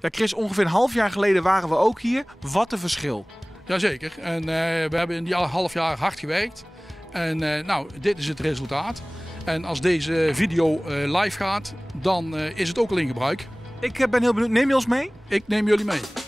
Ja, Chris, ongeveer een half jaar geleden waren we ook hier. Wat een verschil. Jazeker. En eh, we hebben in die half jaar hard gewerkt. En eh, nou, dit is het resultaat. En als deze video eh, live gaat, dan is het ook al in gebruik. Ik ben heel benieuwd. Neem je ons mee? Ik neem jullie mee.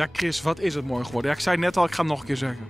Ja, Chris, wat is het mooi geworden? Ja, ik zei net al, ik ga het nog een keer zeggen.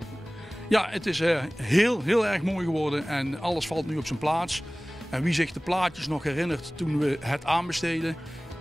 Ja, het is eh, heel, heel erg mooi geworden en alles valt nu op zijn plaats. En wie zich de plaatjes nog herinnert toen we het aanbesteden,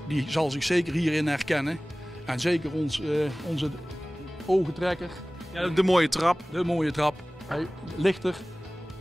die zal zich zeker hierin herkennen. En zeker ons, eh, onze ogentrekker, Ja, de mooie trap. de mooie trap. Hij ligt er,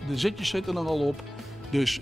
de zitjes zitten er al op. Dus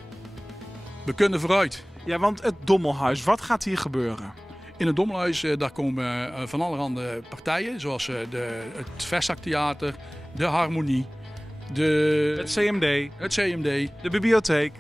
we kunnen vooruit. Ja, want het Dommelhuis, wat gaat hier gebeuren? In het Dommelhuis eh, daar komen eh, van allerhande partijen, zoals eh, de, het Vestzaktheater, de Harmonie, de, Het CMD, het CMD, de bibliotheek.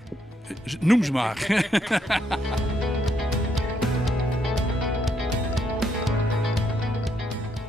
noem ze maar.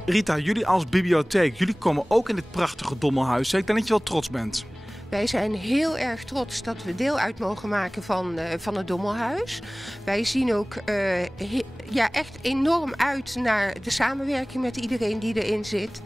Rita, jullie als bibliotheek, jullie komen ook in dit prachtige Dommelhuis. Ik denk dat je wel trots bent. Wij zijn heel erg trots dat we deel uit mogen maken van, eh, van het Dommelhuis. Wij zien ook eh, he- ja, echt enorm uit naar de samenwerking met iedereen die erin zit.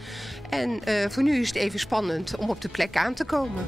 En eh, voor nu is het even spannend om op de plek aan te komen.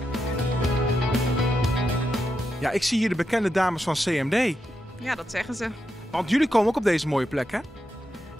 Ja, ik zie hier de bekende dames van CMD. Ja, dat zeggen ze. Want jullie komen ook op deze mooie plek, hè?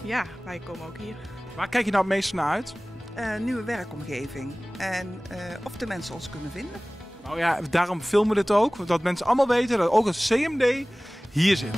Ja, wij komen ook hier. Waar kijk je nou het meeste naar uit? Eh, nieuwe werkomgeving. En eh, of de mensen ons kunnen vinden. Nou ja, daarom filmen we dit ook. Dat mensen allemaal weten dat ook het CMD hier zit.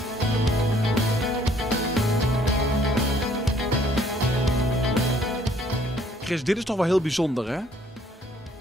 Chris, dit is toch wel heel bijzonder, hè?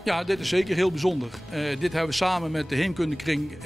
ja, dit is zeker heel bijzonder. Eh, dit hebben we samen met de Heemkundekring eh,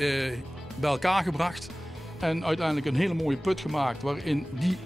bij elkaar gebracht. En uiteindelijk een hele mooie put gemaakt waarin die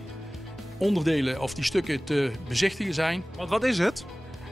onderdelen of die stukken te bezichtigen zijn. Want wat is het?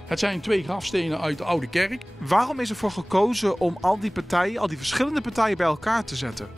Het zijn twee grafstenen uit de oude kerk. Waarom is ervoor gekozen om al die partijen, al die verschillende partijen bij elkaar te zetten?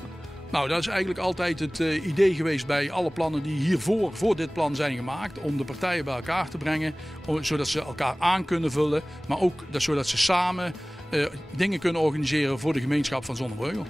Nou, dat is eigenlijk altijd het eh, idee geweest bij alle plannen die hiervoor, voor dit plan zijn gemaakt. Om de partijen bij elkaar te brengen, om- zodat ze elkaar aan kunnen vullen. Maar ook dat, zodat ze samen eh, dingen kunnen organiseren voor de gemeenschap van Zonnebreugel.